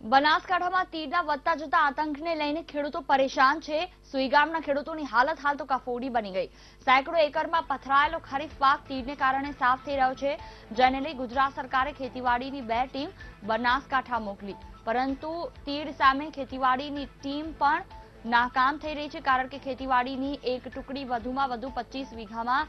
બનાસકાંઠામાં તીડના વધતા જતા આતંકને લઈને ખેડૂતો પરેશાન છે. સુઈ ગામના ખેડૂતોની હાલત હાલ તો કાફોડી બની ગઈ. સેંકડો એકરમાં પથરાયેલો ખરીફ પાક તીડને કારણે સાફ થઈ રહ્યો છે. જેને લઈ ગુજરાત સરકારે ખેતીવાડીની બે ટીમ બનાસકાંઠા મોકલી. પરંતુ તીડ સામે ખેતીવાડીની ટીમ પણ નાકામ થઈ રહી છે કારણ કે ખેતીવાડીની એક ટુકડી વધુમાં વધુ પચીસ વીઘામાં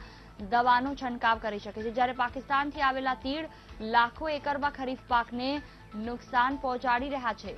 દવાનો છંટકાવ કરી શકે છે. જ્યારે પાકિસ્તાનથી આવેલા તીડ લાખો એકરમાં ખરીફ પાકને નુકસાન પહોંચાડી રહ્યા છે.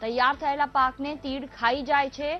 તૈયાર થયેલા પાકને તીડ ખાઈ જાય છે.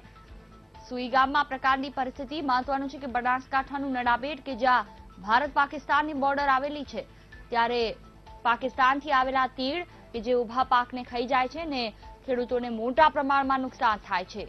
સુઈગામમાં પ્રકારની પરિસ્થિતિ મહત્વનું છે કે બનાસકાંઠાનું નડાબેટ કે જ્યાં ભારત પાકિસ્તાનની બોર્ડર આવેલી છે. ત્યારે પાકિસ્તાનથી આવેલા તીડ કે જે ઊભા પાકને ખાઈ જાય છે ને ખેડૂતોને મોટા પ્રમાણમાં નુકસાન થાય છે.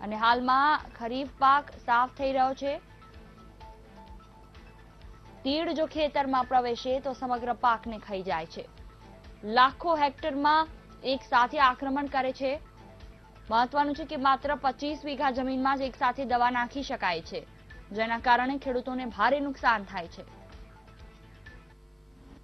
અને હાલમાં ખરીફ પાક સાફ થઈ રહ્યો છે. તીડ જો ખેતરમાં પ્રવેશે તો સમગ્ર પાકને ખાઈ જાય છે. લાખો હેક્ટરમાં એક સાથે આક્રમણ કરે છે. મહત્વનું છે કે માત્ર પચીસ વીઘા જમીનમાં જ એક સાથે દવા નાખી શકાય છે. જેના કારણે ખેડૂતોને ભારે નુકસાન થાય છે.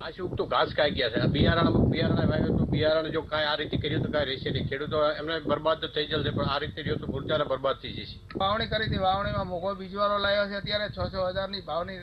આ તો ઘાસ ખાઈ ગયા છે. બિયારણ બિયારણ વાવ્યું તો બિયારણ જો કાંઈ આ રીતે કર્યું તો કાંઈ રહેશે નહીં. ખેડૂતો એમને બરબાદ થઈ જશે પણ આ રીતે રહ્યો તો ગુરજારા બરબાદ થઈ જશે. વાવણી કરી હતી. વાવણીમાં મોઘો બીજવારો લાવ્યો છે અત્યારે. છ છ હજારની ભાવની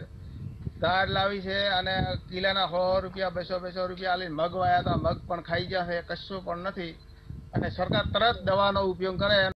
ધાર લાવી છે અને કિલાના સો રૂપિયા, બસો બસો રૂપિયા આલીને મગ વાયા હતા. મગ પણ ખાઈ ગયા છે. કશું પણ નથી. અને સરકાર તરત દવાનો ઉપયોગ કરે.